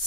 สว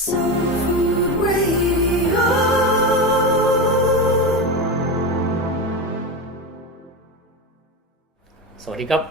ัสดีครับ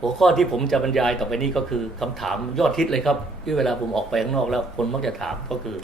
หัวข้อที่ผมจะบรรยายต่อไปนี้ก็คือคำถามยอดฮิตเลยครับ ที่เวลาผมออกไปข้างนอกแล้วคนมักจะถามก็คือ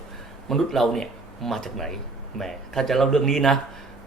มนุษย์เราเนี่ยมาจากไหนแหมถ้าจะเล่าเรื่องนี้นะ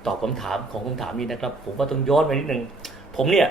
ตอบคำถามของคำถามนี้นะครับ ผมว่าต้องย้อนไปนิดนึงผมเนี่ย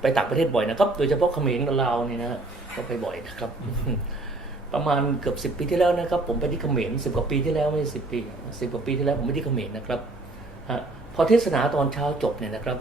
ไปต่างประเทศบ่อยนะครับ โดยเฉพาะเขมรลาวเนี่ยนะก็ไปบ่อยนะครับ ประมาณเกือบสิบปีที่แล้วนะครับ ผมไปที่เขมรสิบกว่าปีที่แล้วไม่สิบปีสิบกว่าปีที่แล้วผมไปที่เขมรนะครับฮะพอเทศนาตอนเช้าจบเนี่ยนะครับ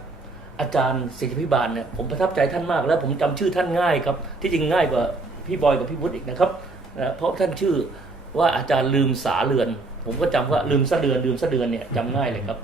อาจารย์ศิริพิบาลเนี่ยผมประทับใจท่านมาก แล้วผมจำชื่อท่านง่ายครับที่จริงง่ายกว่าพี่บอยกับพี่วุฒิอีกนะครับนะเพราะท่านชื่อว่าอาจารย์ลืมสาเรือน ผมก็จำว่าลืมสะเดือนลืมสะเดือนเนี่ยจำง่ายเลยครับ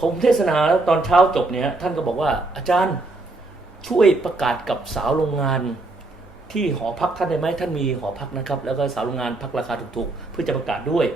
ผมเทศนาแล้วตอนเช้าจบเนี่ยท่านก็บอกว่าอาจารย์ช่วยประกาศกับสาวโรงงาน ที่หอพักท่านได้ไหมท่านมีหอพักนะครับ แล้วก็สาวโรงงานพักราคาถูกๆ เพื่อจะประกาศด้วย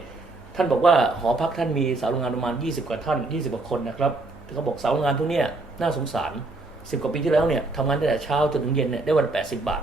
ท่านบอกว่าหอพักท่านมีสาวโรงงานประมาณ 20 กว่าท่าน 20กว่าคนนะครับเขาบอกสาวโรงงานพวกเนี้ยน่าสงสาร 10 กว่าปีที่แล้วเนี่ยทำงานตั้งแต่เช้าจนถึงเย็นเนี่ยได้วัน 80 บาท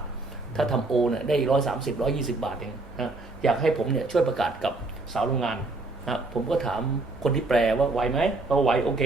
ถ้าทำโอเนี่ยได้ร้อยสามสิบร้อยยี่สิบาทเองนะอยากให้ผมเนี่ยช่วยประกาศกับสาวโรงงานนะผมก็ถามคนที่แปลว่าไหวไหมเขาไหวโอเค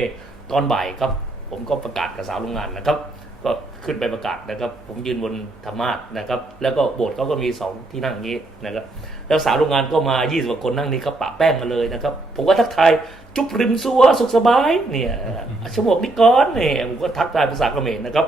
ตอนบ่ายครับ ผมก็ประกาศกับสาวโรงงานนะครับ ก็ขึ้นไปประกาศนะครับ ผมยืนบนธรรมาสนะครับ แล้วก็โบสถ์เขาก็มีสองที่นั่งอย่างนี้นะครับ แล้วสาวโรงงานก็มา 20กว่าคนนั่งนี่ก็ปะแป้งมาเลยนะครับ ผมก็ทักทายจุ๊บริมซัวสุขสบายเนี่ยชมวกนิกรเนี่ยผมก็ทักทายภาษาเขมรนะครับ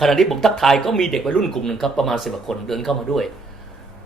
ขณะที่ผมทักทายก็มีเด็กวัยรุ่นกลุ่มหนึ่งครับประมาณสิบกว่าคนเดินเข้ามาด้วย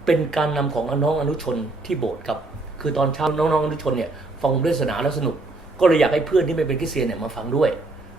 เป็นการนำของน้องอนุชนที่โบสถ์ครับ คือตอนเช้าน้องๆอนุชนเนี่ยฟังผมเทศนาแล้วสนุก ก็เลยอยากให้เพื่อนที่ไม่เป็นคริสเตียนเนี่ยมาฟังด้วย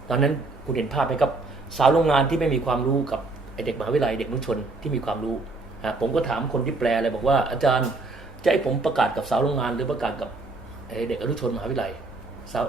ตอนนั้นคุณเห็นภาพไหมครับ สาวโรงงานที่ไม่มีความรู้กับไอเด็กมหาวิทยาลัยเด็กอนุชนที่มีความรู้ฮะผมก็ถามคนที่แปลเลยบอกว่าอาจารย์จะให้ผมประกาศกับสาวโรงงานหรือประกาศกับเด็กอนุชนมหาวิทยาลัยสาว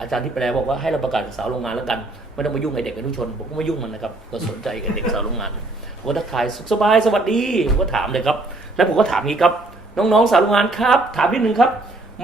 อาจารย์ที่แปลบอกว่าให้เราประกาศกับสาวโรงงานแล้วกัน ไม่ต้องมายุ่งไอเด็กอนุชนผมก็ไม่ยุ่งมันนะครับก็สนใจกับเด็กสาวโรงงานผมก็ทักทายสุขสบายสวัสดีผมก็ถามเลยครับ แล้วผมก็ถามงี้ครับ น้องๆสาวโรงงานครับ ถามนิดนึงครับ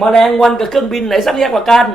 มแมลงวันกับเครื่องบินไหนสร้างยกกว่ากัน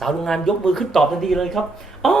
สาวโรงงานยกมือขึ้นตอบทันทีเลยครับอ๋อ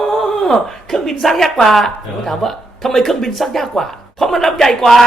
เครื่องบินสร้างยากกว่าผมก็ถามว่าทำไมเครื่องบินสร้างยากกว่า เพราะมันลำใหญ่กว่า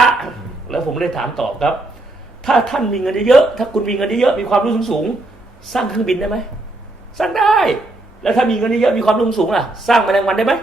แล้วผมเลยถามตอบครับ ถ้าท่านมีเงินเยอะๆถ้าคุณมีเงินเยอะๆมีความรู้สูงๆสร้างเครื่องบินได้ไหมสร้างได้ แล้วถ้ามีเงินเยอะๆมีความรุ่งสูงล่ะ สร้างแมลงวันได้ไหม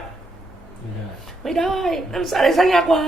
ไม่ได้นั่นอะไรสร้างยากกว่า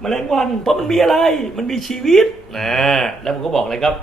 แมลงวัน เพราะมันมีอะไร มันมีชีวิตนะแล้วผมก็บอกเลยครับ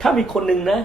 ถ้ามีคนหนึ่งนะ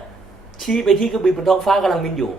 ชี้ไปที่เครื่องบินบนท้องฟ้ากำลังบินอยู่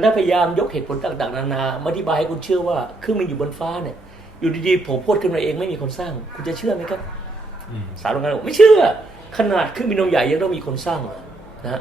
และพยายามยกเหตุผลต่างๆ นานามาอธิบายให้คุณเชื่อว่าเครื่องบินอยู่บนฟ้าเนี่ย อยู่ดีๆผมพูดขึ้นมาเองไม่มีคนสร้าง คุณจะเชื่อไหมครับสาวโรงงานบอกไม่เชื่อ ขนาดเครื่องบินลำใหญ่ยังต้องมีคนสร้างเลยนะฮะ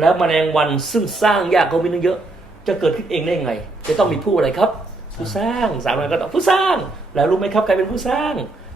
แล้วแมลงวันซึ่งสร้างยากกว่าบินเยอะ จะเกิดขึ้นเองได้ยังไง จะต้องมีผู้อะไรครับ ผู้สร้างสาวโรงงานก็ตอบผู้สร้าง แล้วรู้ไหมครับใครเป็นผู้สร้าง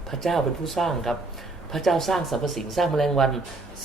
พระเจ้าเป็นผู้สร้างครับ พระเจ้าสร้างสรรพสิ่งสร้างแมลงวัน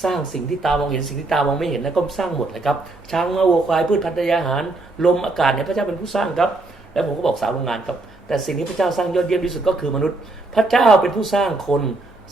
สร้างสิ่งที่ตามองเห็นสิ่งที่ตามองไม่เห็นแล้วก็สร้างหมดเลยครับช้างม้าวัวควายพืชพันธุ์อาหาร ลมอากาศเนี่ยพระเจ้าเป็นผู้สร้างครับ แล้วผมก็บอกสาวโรงงานครับ แต่สิ่งที่พระเจ้าสร้างยอดเยี่ยมที่สุดก็คือมนุษย์ พระเจ้าเป็นผู้สร้างคน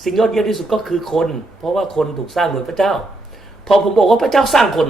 สิ่งยอดเยี่ยมที่สุดก็คือคน เพราะว่าคนถูกสร้างโดยพระเจ้า พอผมบอกว่าพระเจ้าสร้างคน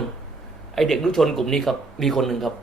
ไอเด็กนุชนกลุ่มนี้ครับ มีคนหนึ่งครับ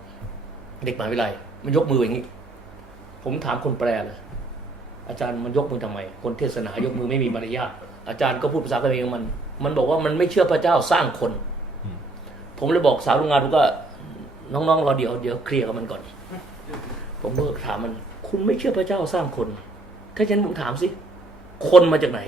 เด็กมหาวิทยาลัยมันยกมืออย่างนี้ ผมถามคนแปลเลยอาจารย์มันยกมือทำไม คนเทศนายกมือไม่มีมารยาท อาจารย์ก็พูดภาษาเขมรของมัน มันบอกว่ามันไม่เชื่อพระเจ้าสร้างคน ผมเลยบอกสาวโรงงานผมก็ น้องๆรอเดี๋ยวเดี๋ยวเคลียร์กับมันก่อน ผมก็ถามมัน คุณไม่เชื่อพระเจ้าสร้างคน ถ้าฉะนั้นผมถามสิ คนมาจากไหน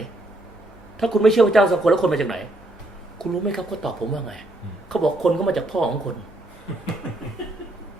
ถ้าคุณไม่เชื่อพระเจ้าสร้างคนแล้วคนมาจากไหน คุณรู้ไหมครับเขาตอบผมว่าไง เขาบอกคนก็มาจากพ่อของคน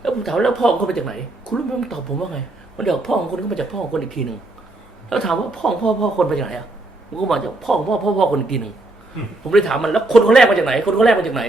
แล้วผมถามแล้วพ่อของคนมาจากไหน คุณรู้ไหมมันตอบผมว่าไง มันเดี๋ยวพ่อของคนก็มาจากพ่อของคนอีกทีหนึ่งแล้วถามว่าพ่อของพ่อพ่อคนมาจากไหนอะ มันก็มาจากพ่อของพ่อพ่อพ่อคนอีกทีหนึ่งผมเลยถามมันแล้วคนคนแรกมาจากไหน คนคนแรกมาจากไหน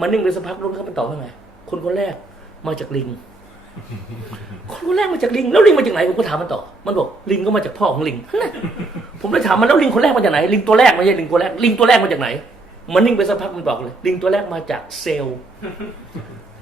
มันนิ่งไปสักพักรู้ไหมครับมันตอบว่าไงคนคนแรกมาจากลิง คนคนแรกมาจากลิง แล้วลิงมาจากไหนผมก็ถามมันต่อ มันบอกลิงก็มาจากพ่อของลิงผมเลยถามมันแล้วลิงคนแรกมาจากไหน ลิงตัวแรกไม่ใช่ลิงตัวแรกลิงตัวแรกมาจากไหน มันนิ่งไปสักพักมันบอกเลยลิงตัวแรกมาจากเซลล์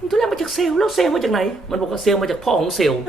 ลิงตัวแรกมาจากเซลล์แล้วเซลล์มาจากไหน มันบอกว่าเซลล์มาจากพ่อของเซลล์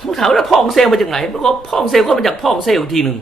ผมถามว่าแล้วพ่อของเซลล์มาจากไหนมันก็บอกพ่อของเซลล์ก็มาจากพ่อของเซลล์อีกทีหนึ่ง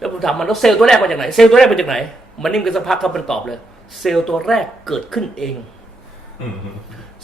แล้วผมถามมันแล้วเซลล์ตัวแรกมาจากไหน เซลล์ตัวแรกมาจากไหน มันนิ่งไปสักพักครับมันตอบเลย เซลล์ตัวแรกเกิดขึ้นเอง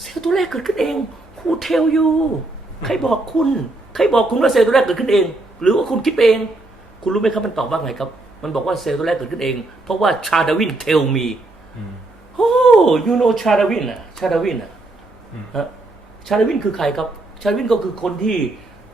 เซลล์ตัวแรกเกิดขึ้นเอง Who tell you ใครบอกคุณ ใครบอกคุณว่าเซลล์ตัวแรกเกิดขึ้นเอง หรือว่าคุณคิดไปเอง คุณรู้ไหมครับมันตอบว่าไงครับ มันบอกว่าเซลล์ตัวแรกเกิดขึ้นเอง เพราะว่าชาดาวินเทลมีอืมโอ้ยูโนชาดาวินอะชาดาวินอะอืมฮะชาดาวินคือใครครับ ชาดาวินก็คือคนที่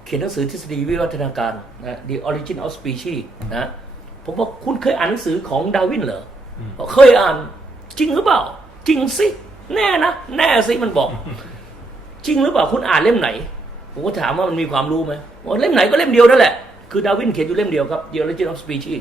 เขียนหนังสือทฤษฎีวิวัฒนาการนะ The Origin of Species นะ ผมบอกคุณเคยอ่านหนังสือของดาวินเหรอบอกเคยอ่านจริงหรือเปล่า จริงสิ แน่นะ แน่สิมันบอก จริงหรือเปล่าคุณอ่านเล่มไหน ผมก็ถามว่ามันมีความรู้ไหมบอกเล่มไหนก็เล่มเดียวนั่นแหละ คือดาวินเขียนอยู่เล่มเดียวครับ The Origin of Species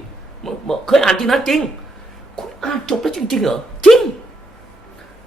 บอกเคยอ่านจริงนะจริง คุณอ่านจบแล้วจริงๆเหรอจริง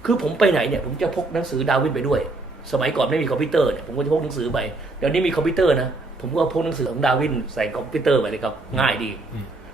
คือผมไปไหนเนี่ย ผมจะพกหนังสือดาวินไปด้วย สมัยก่อนไม่มีคอมพิวเตอร์เนี่ยผมก็จะพกหนังสือไปเดี๋ยวนี้มีคอมพิวเตอร์นะผมก็พกหนังสือของดาวินใส่คอมพิวเตอร์ไปเลยครับง่ายดี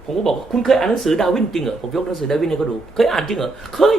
ผมก็บอกว่าคุณเคยอ่านหนังสือดาวินจริงเหรอผมยกหนังสือดาวินให้เขาดูเคยอ่านจริงเหรอเคย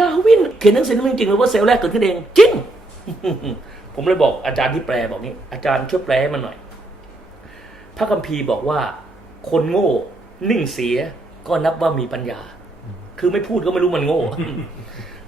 ดาวินเขียนหนังสือนี้จริงๆหรือว่าเซลล์แรกเกิดขึ้นเองจริง ผมเลยบอกอาจารย์ที่แปลบอกนี่อาจารย์ช่วยแปลให้มันหน่อย พระคัมภีร์บอกว่า คนโง่นิ่งเสียก็นับว่ามีปัญญา คือไม่พูดก็ไม่รู้มันโง่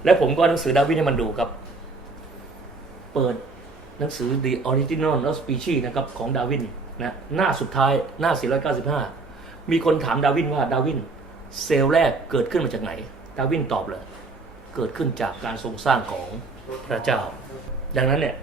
แล้วผมก็เอาหนังสือดาวินให้มันดูครับ เปิดหนังสือ The Original of Species นะครับของดาวินนะหน้าสุดท้ายหน้า 495 มีคนถามดาวินว่าดาวิน เซลล์แรกเกิดขึ้นมาจากไหน ดาวินตอบเลย เกิดขึ้นจากการทรงสร้างของพระเจ้า ดังนั้นเนี่ย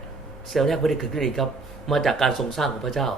เซลล์แรกไม่ได้เกิดขึ้นเองครับ มาจากการทรงสร้างของพระเจ้า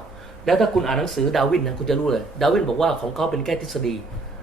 แล้วถ้าคุณอ่านหนังสือดาวินนะคุณจะรู้เลย ดาวินบอกว่าของเขาเป็นแค่ทฤษฎี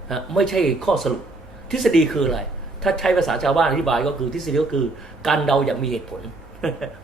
นะไม่ใช่ข้อสรุป ทฤษฎีคืออะไร ถ้าใช้ภาษาชาวบ้านอธิบายก็คือทฤษฎีก็คือ การเดาอย่างมีเหตุผล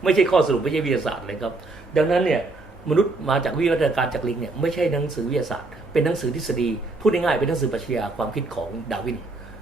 ไม่ใช่ข้อสรุปไม่ใช่วิทยาศาสตร์เลยครับ ดังนั้นเนี่ยมนุษย์มาจากวิวัฒนาการจากลิงเนี่ยไม่ใช่หนังสือวิทยาศาสตร์ เป็นหนังสือทฤษฎีพูดง่ายๆเป็นหนังสือปรัชญาความคิดของดาวิน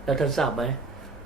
แล้วท่านทราบไหม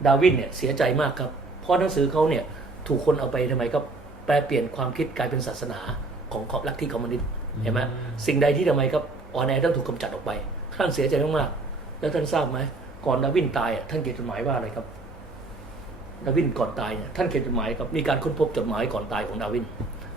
ดาวินเนี่ยเสียใจมากครับเพราะหนังสือเขาเนี่ยถูกคนเอาไปทำไมครับแปลเปลี่ยนความคิดกลายเป็นศาสนาของขอบลัทธิคอมมิวนิสต์เห็นไหมสิ่งใดที่ทำไมครับออนแอร์ต้องถูกกำจัดออกไปท่านเสียใจมากๆแล้วท่านทราบไหมก่อนดาวินตายอะท่านเขียนจดหมายว่าอะไรครับ ดาวินก่อนตายเนี่ยท่านเขียนจดหมายครับมีการค้นพบจดหมายก่อนตายของดาวิน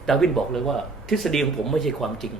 ดาวินบอกเลยว่า ทฤษฎีของผมไม่ใช่ความจริง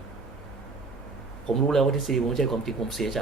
ผมรู้แล้วว่าทฤษฎีผมไม่ใช่ความจริงผมเสียใจ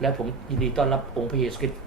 และผมยินดีต้อนรับองค์พระเยซูคริสต์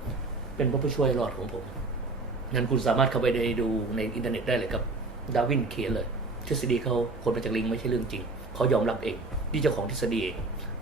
เป็นพระผู้ช่วยรอดของผมงั้นคุณสามารถเข้าไปได้ดูในอินเทอร์เน็ตได้เลยครับดาวินเขียนเลยทฤษฎีเขาคนมาจากลิงไม่ใช่เรื่องจริงเขายอมรับเองนี่เจ้าของทฤษฎีเอง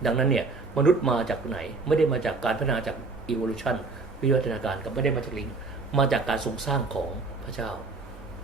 ดังนั้นเนี่ยมนุษย์มาจากไหน ไม่ได้มาจากการพัฒนาจาก evolution วิวัฒนาการกับไม่ได้มาจากลิง มาจากการทรงสร้างของพระเจ้า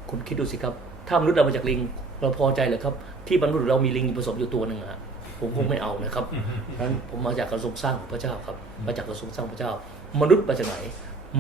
คุณคิดดูสิครับ ถ้ามนุษย์เรามาจากลิง เราพอใจเหรอครับ ที่มนุษย์เรามีลิงผสมอยู่ตัวหนึ่งอะผมคงไม่เอานะครับเพราะฉะนั้นผมมาจากการทรงสร้างของพระเจ้าครับ มาจากการทรงสร้างพระเจ้า มนุษย์มาจากไหน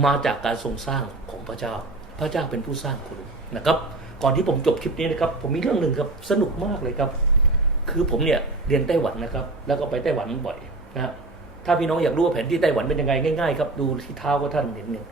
มาจากการทรงสร้างของพระเจ้า พระเจ้าเป็นผู้สร้างคุณนะครับ ก่อนที่ผมจบคลิปนี้นะครับ ผมมีเรื่องหนึ่งครับ สนุกมากเลยครับ คือผมเนี่ยเรียนไต้หวันนะครับ แล้วก็ไปไต้หวันบ่อยนะฮะถ้าพี่น้องอยากรู้ว่าแผนที่ไต้หวันเป็นยังไงง่ายๆครับ ดูที่เท้าก็ท่านเห็นเนี่ย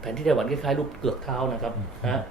แผนที่ไต้หวันคล้ายๆรูปเกือกเท้านะครับนะฮะ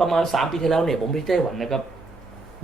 ประมาณสามปีที่แล้วเนี่ยผมไปไต้หวันนะครับ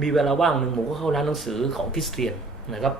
มีเวลาว่างหนึ่งผมก็เข้าร้านหนังสือของคริสเตียนนะครับ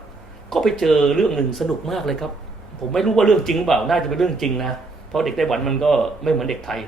ก็ไปเจอเรื่องหนึ่งสนุกมากเลยครับ ผมไม่รู้ว่าเรื่องจริงหรือเปล่าน่าจะเป็นเรื่องจริงนะเพราะเด็กไต้หวันมันก็ไม่เหมือนเด็กไทย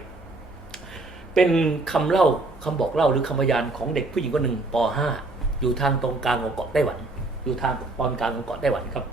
เป็นคำเล่าคำบอกเล่าหรือคำพยานของเด็กผู้หญิงคนหนึ่งป .5 อยู่ทางตรงกลางของเกาะไต้หวัน อยู่ทางตอนกลางของเกาะไต้หวันครับ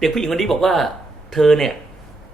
เด็กผู้หญิงคนนี้บอกว่า เธอเนี่ย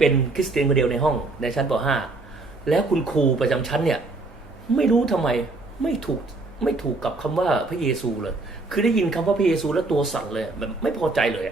เป็นคริสเตียนคนเดียวในห้องในชั้นป .5 แล้วคุณครูประจำชั้นเนี่ย ไม่รู้ทำไมไม่ถูกไม่ถูกกับคำว่าพระเยซูเลย คือได้ยินคำว่าพระเยซูแล้วตัวสั่นเลยแบบไม่พอใจเลย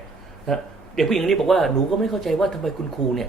นะเด็กผู้หญิงนี้บอกว่าหนูก็ไม่เข้าใจว่าทำไมคุณครูเนี่ย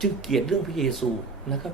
จึงเกลียดเรื่องพระเยซูนะครับ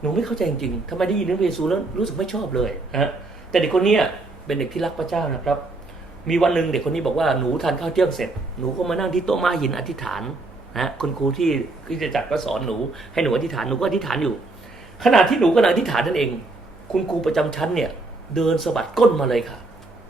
หนูไม่เข้าใจจริงๆทำไมได้ยินเรื่องพระเยซูแล้วรู้สึกไม่ชอบเลยนะแต่เด็กคนเนี้ยเป็นเด็กที่รักพระเจ้านะครับ มีวันหนึ่งเด็กคนนี้บอกว่าหนูทานข้าวเที่ยงเสร็จหนูก็มานั่งที่โต๊ะม้าหินอธิษฐาน นะคุณครูที่ที่จะจัดก็สอนหนู ให้หนูอธิษฐานหนูก็อธิษฐานอยู่ ขณะที่หนูกำลังอธิษฐานนั่นเอง คุณครูประจำชั้นเนี่ย เดินสะบัดก้นมาเลยค่ะ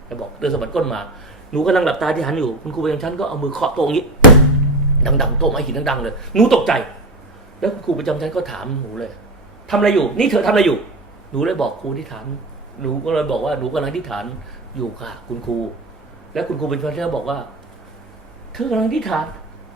แกบอกเดินสะบัดก้นมา หนูกำลังหลับตาอธิษฐานอยู่ คุณครูประจำชั้นก็เอามือเคาะโต๊ะอย่างนี้ ดังๆโต๊ะไม้หินดังๆเลยหนูตกใจ แล้วคุณครูประจำชั้นก็ถามหนูเลยทำอะไรอยู่ นี่เธอทำอะไรอยู่ หนูเลยบอกครูที่ฐาน หนูก็เลยบอกว่าหนูกำลังที่ฐานอยู่ค่ะ คุณครู แล้วคุณครูเป็นคนที่บอกว่า เธอกำลังที่ฐาน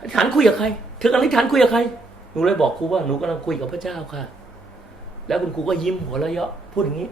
อธิษฐานคุยกับใครเธอกำลังฐานคุยกับใครหนูเลยบอกครูว่าหนูกำลังคุยกับพระเจ้าค่ะ แล้วคุณครูก็ยิ้มหัวเราะเยาะพูดอย่างนี้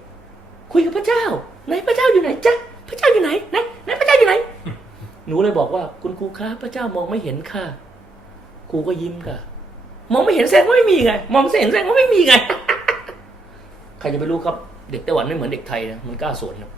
คุยกับพระเจ้าไหนพระเจ้าอยู่ไหนจ๊ะพระเจ้าอยู่ไหนไหนไหนพระเจ้าอยู่ไหน หนูเลยบอกว่า คุณครูคะพระเจ้ามองไม่เห็นค่ะครูก็ยิ้มค่ะ มองไม่เห็นแสงว่าไม่มีไง มองไม่เห็นแสงว่าไม่มีไง ใครจะไปรู้ครับเด็กไต้หวันไม่เหมือนเด็กไทยนะมันกล้าสวนนะ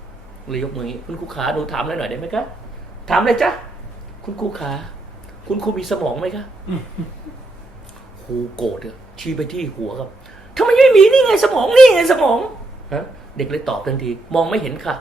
เลยยกมืออย่างนี้คุณครูขาหนูถามอะไรหน่อยได้ไหมคะถามเลยจ้ะคุณครูขา คุณครูมีสมองไหมคะครูโกรธอะชี้ไปที่หัวครับทำไมไม่มีนี่ไงสมองนี่ไงสมองฮะเด็กเลยตอบทันที มองไม่เห็นค่ะ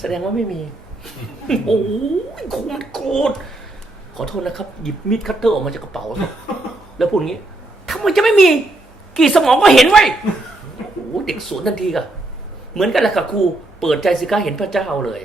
แสดงว่าไม่มี โอ้ยครูมันโกรธขอโทษนะครับ หยิบมีดคัตเตอร์ออกมาจากกระเป๋าครับแล้วพูดอย่างนี้ทำไมจะไม่มี กี่สมองก็เห็นไว้ยโอ้โหเด็กสวนทันทีค่ะ เหมือนกันแหละค่ะครูเปิดใจสิคะเห็นพระเจ้าเลย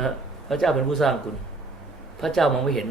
ฮะพระเจ้าเป็นผู้สร้างคุณ พระเจ้ามองไม่เห็น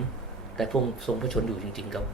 แต่พระองค์ทรงพระชนอยู่จริง ๆ ครับ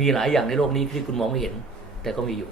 มีหลายอย่างในโลกนี้ที่คุณมองไม่เห็น แต่ก็มีอยู่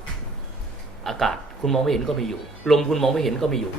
อากาศคุณมองไม่เห็นก็มีอยู่ ลมคุณมองไม่เห็นก็มีอยู่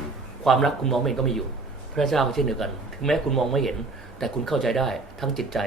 ความรักคุณมองไม่เห็นก็มีอยู่ พระเจ้าก็เช่นเดียวกัน ถึงแม้คุณมองไม่เห็น แต่คุณเข้าใจได้ ทั้งจิตใจ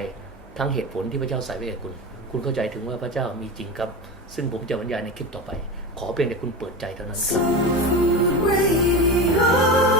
ทั้งเหตุผลที่พระเจ้าใส่ไว้แก่คุณ คุณเข้าใจถึงว่าพระเจ้ามีจริงครับ ซึ่งผมจะบรรยายในคลิปต่อไป ขอเพียงแต่คุณเปิดใจเท่านั้น Soul Food Radio.